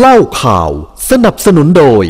เล่าข่าว สนับสนุนโดย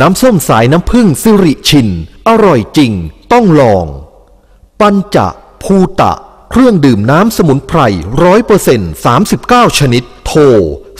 น้ำส้มสายน้ำผึ้งสิริชิน อร่อยจริงต้องลอง ปัญจะภูตะ เครื่องดื่มน้ำสมุนไพรร้อยเปอร์เซ็นต์สามสิบเก้าชนิด โทร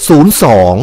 ศูนย์สอง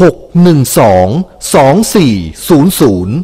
หกหนึ่งสองสองสี่ศูนย์ศูนย์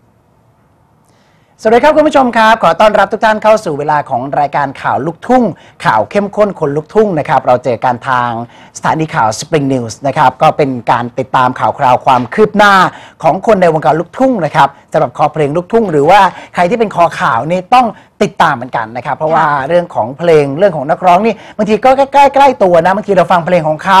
สวัสดีครับคุณผู้ชมครับ ขอต้อนรับทุกท่านเข้าสู่เวลาของรายการข่าวลูกทุ่ง ข่าวเข้มข้นคนลูกทุ่งนะครับเราเจอกันทางสถานีข่าว Spring News นะครับก็เป็นการติดตามข่าวคราวความคืบหน้าของคนในวงการลูกทุ่งนะครับสำหรับคอเพลงลูกทุ่ง หรือว่าใครที่เป็นคอข่าวนี่ต้องติดตามเหมือนกันนะครับ เพราะว่าเรื่องของเพลงเรื่องของนักร้องนี่บางทีก็ใกล้ๆใกล้ตัวนะบางทีเราฟังเพลงของเขา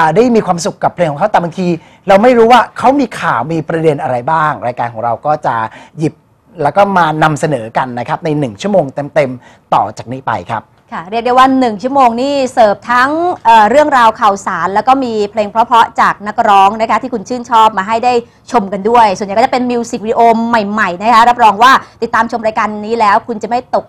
าได้มีความสุขกับเพลงของเขาแต่บางที เราไม่รู้ว่าเขามีข่าวมีประเด็นอะไรบ้าง รายการของเราก็จะหยิบ แล้วก็มานำเสนอกันนะครับใน 1 ชั่วโมงเต็มๆ ต่อจากนี้ไปครับ ค่ะเรียกได้ว่า 1 ชั่วโมงนี่เสิร์ฟทั้งเอ่อเรื่องราวข่าวสาร แล้วก็มีเพลงเพราะๆจากนักร้องนะคะที่คุณชื่นชอบมาให้ได้ชมกันด้วย ส่วนใหญ่ก็จะเป็นมิวสิกวิดีโอใหม่ๆนะคะรับรองว่าติดตามชมรายการนี้แล้ว คุณจะไม่ตก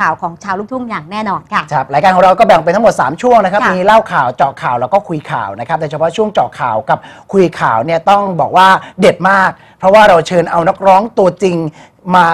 ข่าวของชาวลูกทุ่งอย่างแน่นอนค่ะ ครับรายการของเราก็แบ่งเป็นทั้งหมด 3 ช่วงนะครับ ค่ะมีเล่าข่าวเจาะข่าวแล้วก็คุยข่าวนะครับโดยเฉพาะช่วงเจาะข่าวกับคุยข่าวเนี่ยต้องบอกว่าเด็ดมาก เพราะว่าเราเชิญเอานักร้องตัวจริง มา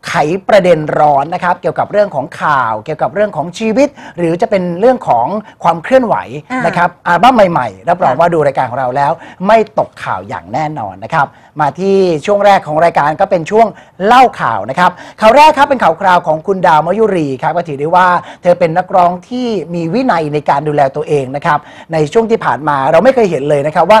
ไขประเด็นร้อนนะครับ เกี่ยวกับเรื่องของข่าว เกี่ยวกับเรื่องของชีวิต หรือจะเป็นเรื่องของความเคลื่อนไหวอ่านนะครับอัลบั้มใหม่ๆรับรองว่าดูรายการของเราแล้ว ไม่ตกข่าวอย่างแน่นอนนะครับ มาที่ช่วงแรกของรายการก็เป็นช่วงเล่าข่าวนะครับข่าวแรกครับเป็นข่าวคราวของคุณดาวมยุรีครับก็ถือได้ว่าเธอเป็นนักร้องที่มีวินัยในการดูแลตัวเองนะครับ ในช่วงที่ผ่านมาเราไม่เคยเห็นเลยนะครับว่า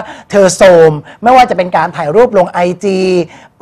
เธอโซมไม่ว่าจะเป็นการถ่ายรูปลง IG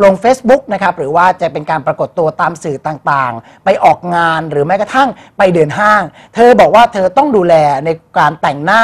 ลง Facebook นะครับหรือว่าจะเป็นการปรากฏตัวตามสื่อต่างๆ ไปออกงานหรือแม้กระทั่งไปเดินห้าง เธอบอกว่าเธอต้องดูแลในการแต่งหน้า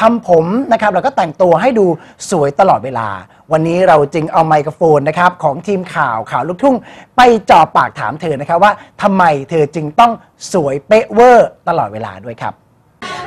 ทำผมนะครับแล้วก็แต่งตัวให้ดูสวยตลอดเวลา วันนี้เราจึงเอาไมโครโฟนนะครับของทีมข่าวข่าวลูกทุ่ง ไปจ่อปากถามเธอนะครับว่าทำไมเธอจึงต้องสวยเป๊ะเวอร์ตลอดเวลาด้วยครับ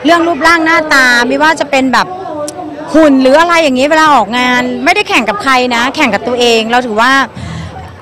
เรื่องรูปร่างหน้าตาไม่ว่าจะเป็นแบบหุ่นหรืออะไรอย่างนี้เวลาออกงาน ไม่ได้แข่งกับใครนะ แข่งกับตัวเองเราถือว่า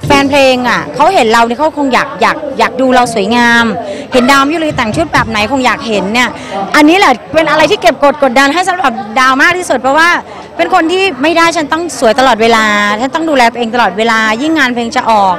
แฟนเพลงอะเขาเห็นเราเนี่ยเขาคงอยากอยากอยากดูเราสวยงาม เห็นดาวมยุรีแต่งชุดแบบไหนคงอยากเห็นเนี่ยอันนี้แหละเป็นอะไรที่เก็บกดกดดันให้สำหรับดาวมากที่สุดเพราะว่าเป็นคนที่ไม่ได้ฉันต้องสวยตลอดเวลาฉันต้องดูแลตัวเองตลอดเวลา ยิ่งงานเพลงจะออก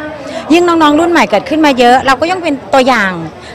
ยิ่งน้องๆ รุ่นใหม่เกิดขึ้นมาเยอะ เราก็ยังเป็นตัวอย่าง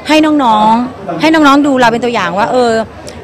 ให้น้องๆ ให้น้องๆดูเราเป็นตัวอย่างว่า เออ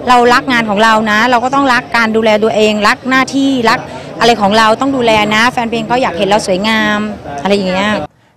เรารักงานของเรานะ เราก็ต้องรักการดูแลตัวเอง รักหน้าที่รัก อะไรของเราต้องดูแลนะ แฟนเพลงก็อยากเห็นเราสวยงาม อะไรอย่างเงี้ย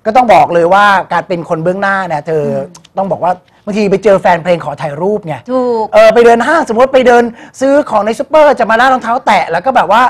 ก็ต้องบอกเลยว่าการเป็นคนเบื้องหน้าเนี่ยเธออต้องบอกว่าบางทีไปเจอแฟนเพลงขอถ่ายรูปไงถูก เออไปเดินห้างสมมติไปเดินซื้อของในซูเปอร์จะมาหน้ารองเท้าแตะแล้วก็แบบว่า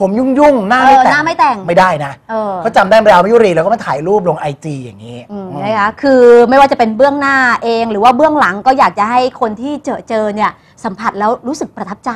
ผมยุ่งยุ่งๆหน้าไม่เออแต่งหน้าไม่แต่ง ไม่ได้นะเออ เขาจำได้เวลามายุรีแล้วก็มาถ่ายรูปลงไอจีอย่างนี้ อืมนะคะคือไม่ว่าจะเป็นเบื้องหน้าเอง หรือว่าเบื้องหลังก็อยากจะให้คนที่เจอเจอเนี่ยสัมผัสแล้วรู้สึกประทับใจ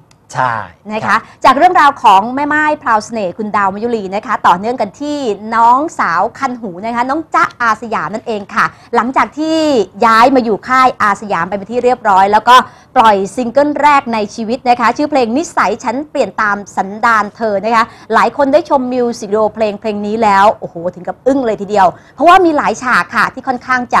ใช่นะคะจากเรื่องราวของแม่ไม้พราวเสน่ห์คุณดาวมยุรีนะคะ ต่อเนื่องกันที่น้องสาวคันหูนะคะ น้องจ๊ะอาสยามนั่นเองค่ะ หลังจากที่ย้ายมาอยู่ค่ายอาสยามไปเป็นที่เรียบร้อย แล้วก็ปล่อยซิงเกิลแรกในชีวิตนะคะ ชื่อเพลงนิสัยฉันเปลี่ยนตามสันดานเธอนะคะ หลายคนได้ชมมิวสิกวิดีโอเพลงเพลงนี้แล้ว โอ้โห ถึงกับอึ้งเลยทีเดียว เพราะว่ามีหลายฉากค่ะที่ค่อนข้างจะ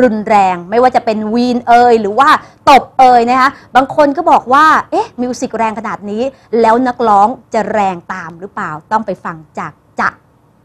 รุนแรง ไม่ว่าจะเป็นวีนเอยหรือว่าตบเอยนะคะ บางคนก็บอกว่า เอ๊ะ มิวสิกแรงขนาดนี้ แล้วนักร้องจะแรงตามหรือเปล่า ต้องไปฟังจากจะ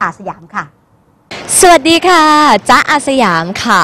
อาสยามค่ะ สวัสดีค่ะจ๊ะอาสยามค่ะ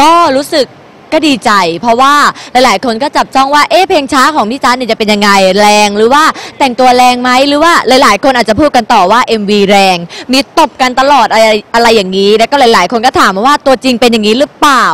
ก็รู้สึก ก็ดีใจ เพราะว่าหลายๆ คนก็จับจ้องว่าเอ๊ะเพลงช้าของพี่จ๊ะเนี่ยจะเป็นยังไงแรงหรือว่าแต่งตัวแรงไหมหรือว่าหลายๆ คนอาจจะพูดกันต่อว่า MV แรง มีตบกันตลอดอะไรอะไรอย่างนี้ แล้วก็หลาย ๆ คนก็ถามมาว่าตัวจริงเป็นอย่างนี้หรือเปล่า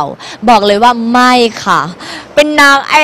บอกเลยว่าไม่ค่ะ เป็นนางเอ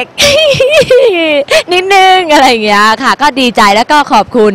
กนิดนึงอะไรอย่างเงี้ยค่ะ ก็ดีใจแล้วก็ขอบคุณ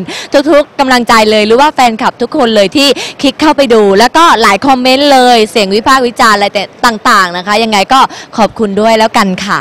ทุกๆกำลังใจเลยหรือว่าแฟนคลับทุกคนเลยที่คลิกเข้าไปดู แล้วก็หลายคอมเมนต์เลยเสียงวิพากษ์วิจารณ์อะไรแต่ต่าง ๆ นะคะ ยังไงก็ขอบคุณด้วยแล้วกันค่ะ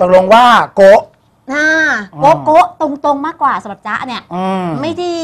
ตกลงว่าโกะ น่าโก๊ะโก๊ะตรงๆมากกว่าสำหรับจ๊ะเนี่ย อืม ไม่ที่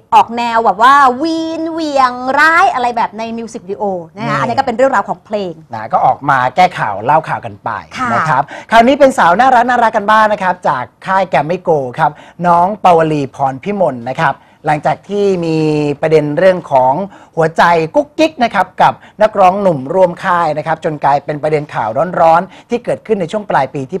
ออกแนวแบบว่าวีนเหวียงร้ายอะไรแบบในมิวสิกวิดีโอนะคะอันนี้ก็เป็นเรื่องราวของเพลง นะก็ออกมาแก้ข่าวเล่าข่าวกันไปค่ะนะครับคราวนี้เป็นสาวน่ารักน่ารักกันบ้างนะครับ จากค่ายแกรมมี่โกครับ น้องปาวลีพรพิมลนะครับ หลังจากที่มีประเด็นเรื่องของหัวใจกุ๊กกิ๊กนะครับกับนักร้องหนุ่มร่วมค่ายนะครับจนกลายเป็นประเด็นข่าวร้อนๆ ที่เกิดขึ้นในช่วงปลายปีที่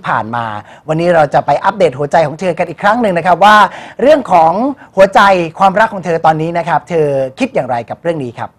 ผ่านมา วันนี้เราจะไปอัปเดตหัวใจของเธอกันอีกครั้งหนึ่งนะครับว่า เรื่องของหัวใจความรักของเธอตอนนี้นะครับ เธอคิดอย่างไรกับเรื่องนี้ครับ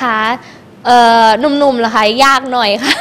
ค่ะ เอ่อหนุ่มๆเหรอคะยากหน่อยค่ะ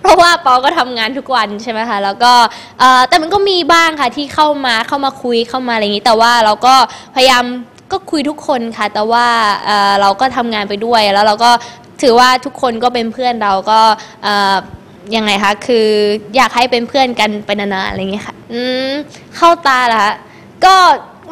เพราะว่าปอก็ทำงานทุกวันใช่ไหมคะแล้วก็เอ่อแต่มันก็มีบ้างค่ะที่เข้ามาเข้ามาคุยเข้ามาอะไรอย่างนี้ แต่ว่าเราก็พยายามก็คุยทุกคนค่ะ แต่ว่าเอ่อเราก็ทำงานไปด้วยแล้วเราก็ถือว่าทุกคนก็เป็นเพื่อนเราก็เอ่อยังไงคะคืออยากให้เป็นเพื่อนกันไปนานๆอะไรอย่างเงี้ยค่ะอืมเข้าตาเหรอคะก็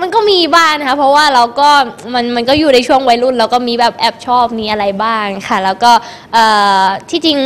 มันก็มีบ้างนะคะ เพราะว่าเราก็มันมันก็อยู่ในช่วงวัยรุ่น เราก็มีแบบแอบชอบมีอะไรบ้างค่ะ แล้วก็เอ่อที่จริง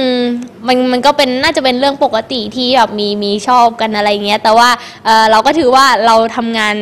มันมันก็เป็นน่าจะเป็นเรื่องปกติที่แบบมีมีชอบกันอะไรเงี้ยแต่ว่าเอ่อเราก็ถือว่าเราทำงาน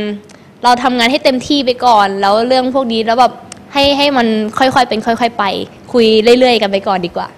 เราทำงานให้เต็มที่ไปก่อน แล้วเรื่องพวกนี้แล้วแบบให้ให้มันค่อยๆเป็นค่อย ๆ ไป คุยเรื่อยๆ กันไปก่อนดีกว่า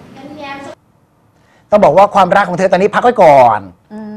ต้องบอกว่าความรักของเธอตอนนี้พักไว้ก่อน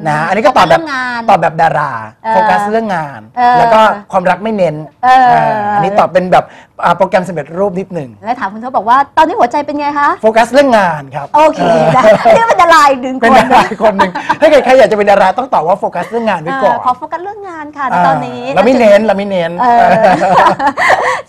นะอันนี้ก็ตอบแบบโฟกัสเรื่องงานตอบแบบดาราเออโฟกัสเรื่องงาน เออแล้วก็ความรักไม่เน้นเออ เอออันนี้ตอบเป็นแบบอ่าโปรแกรมสำเร็จรูปนิดหนึ่งแล้วถามคุณเขาบอกว่าตอนนี้หัวใจเป็นไงคะ โฟกัสเรื่องงานครับโอเคนะนี่เป็นดาราอีกหนึ่งเป็นคนดาราอีกคนหนึ่งถ้าเกิดใครอยากจะเป็นดาราต้องตอบว่าโฟกัสเรื่องงานไว้ก่อนเออขอโฟกัสเรื่องงานค่ะในตอนนี้ เราไม่เน้นเราไม่เน้น เออ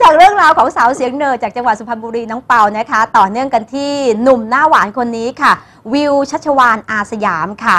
จากเรื่องราวของสาวเสียงเนิร์ดจากจังหวัดสุพรรณบุรีน้องเปานะคะ ต่อเนื่องกันที่หนุ่มหน้าหวานคนนี้ค่ะ วิวชัชวานอาสยามค่ะ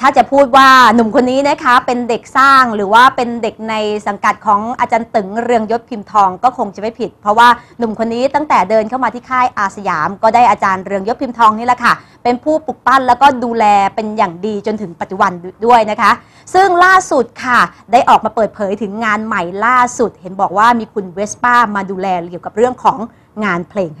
ถ้าจะพูดว่าหนุ่มคนนี้นะคะ เป็นเด็กสร้างหรือว่าเป็นเด็กในสังกัดของอาจารย์ตึงเรืองยศพิมพ์ทองก็คงจะไม่ผิด เพราะว่าหนุ่มคนนี้ตั้งแต่เดินเข้ามาที่ค่ายอาสยาม ก็ได้อาจารย์เรืองยศพิมพ์ทองนี่แหละค่ะ เป็นผู้ปลุกปั้นแล้วก็ดูแลเป็นอย่างดีจนถึงปัจจุบันด้วยนะคะ ซึ่งล่าสุดค่ะ ได้ออกมาเปิดเผยถึงงานใหม่ล่าสุด เห็นบอกว่ามีคุณเวสป้ามาดูแลเกี่ยวกับเรื่องของงานเพลงใ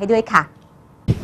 ห้ด้วยค่ะ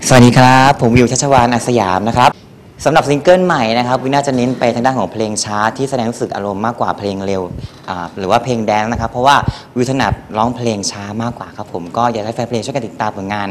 สวัสดีครับ ผมวิวชัชวานอาสยามนะครับ สำหรับซิงเกิลใหม่นะครับวิวน่าจะเน้นไปทางด้านของเพลงช้าที่แสดงรู้สึกอารมณ์มากกว่าเพลงเร็วอ่าหรือว่าเพลงแดนซ์นะครับ เพราะว่าวิวถนัดร้องเพลงช้ามากกว่าครับผมก็อยากให้แฟนเพลงช่วยกันติดตามผลงาน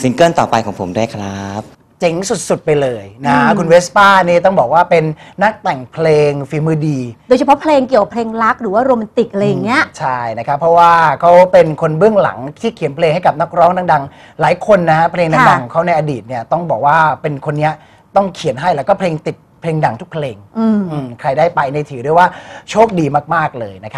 ซิงเกิลต่อไปของผมด้วยครับ เจ๋งสุดๆไปเลยนะอืมคุณเวสป้านี่ต้องบอกว่าเป็นนักแต่งเพลงฝีมือดี โดยเฉพาะเพลงเกี่ยวกับเพลงรักหรือว่าโรแมนติกอะไรอย่างเงี้ย ใช่นะครับ เพราะว่าเขาเป็นคนเบื้องหลังที่เขียนเพลงให้กับนักร้องดัง ๆ หลายคนนะฮะเพลงดังๆค่ะ ของเขาในอดีตเนี่ยต้องบอกว่าเป็นคนเนี้ย ต้องเขียนให้แล้วก็เพลงติดเพลงดังทุกเพลงอืม อืมใครได้ไปในยถือได้ว่าโชคดีมาก ๆ เลยนะค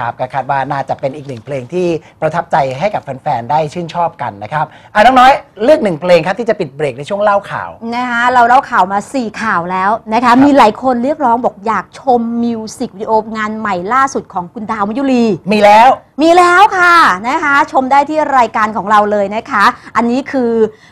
รับก็คาดว่าน่าจะเป็นอีกหนึ่งเพลงที่ประทับใจให้กับแฟน ๆ ได้ชื่นชอบกันนะครับอะน้องน้อยเลือกหนึ่งเพลงครับที่จะปิดเบรกในช่วงเล่าข่าว นะคะเราเล่าข่าวมา 4 ข่าวแล้วนะคะมีหลายคนเรียกร้องบอกอยากชมมิวสิกวิดีโองานใหม่ล่าสุดของคุณดาวมยุรี มีแล้วมีแล้วค่ะนะคะ ชมได้ที่รายการของเราเลยนะคะ อันนี้คือ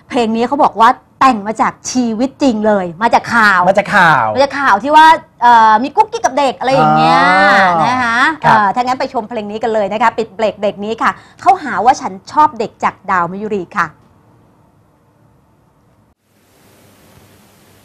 เพลงนี้เขาบอกว่า แต่งมาจากชีวิตจริงเลย มาจากข่าว มาจากข่าว มาจากข่าวที่ว่าเอ่อมีกุ๊กกิ๊กกับเด็กอะไรอย่างเงี้ยอ๋อนะคะครับ เอ่อถ้างั้นไปชมเพลงนี้กันเลยนะคะ ปิดเบรกเบรกนี้ค่ะ เขาหาว่าฉันชอบเด็กจากดาวมยุรีค่ะ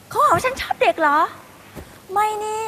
เขาหาว่าฉันชอบเด็กเหรอ ไม่นี่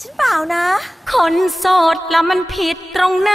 ฉันเปล่านะ คนโสดละมันผิดตรงไหน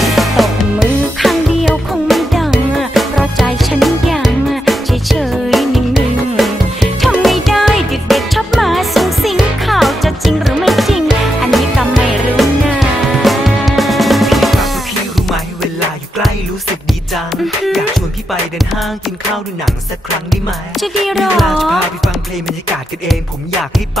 ดูหนังสักครั้งได้ไหมจะดีหรอมีเวลาจะพาไปฟังเพลงบรรยากาศกันเอง ผมอยากให้ไป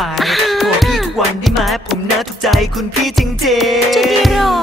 ขอพี่ทุกวันได้ไหมผมน่าถูกใจคุณพี่จริงๆจะดีหรอ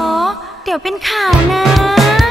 เดี๋ยวเป็นข่าวนะ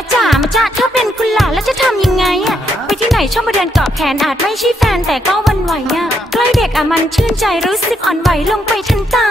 มาจ่ามาจ่าถ้าเป็นคุณหลาแล้วจะทำยังไงอะไปที่ไหนชอบมาเดินเกาะแขนอาจไม่ใช่แฟนแต่ก็วันไหวอะใกล้เด็กอะมันชื่นใจรู้สึกอ่อนไหวลงไปทันตา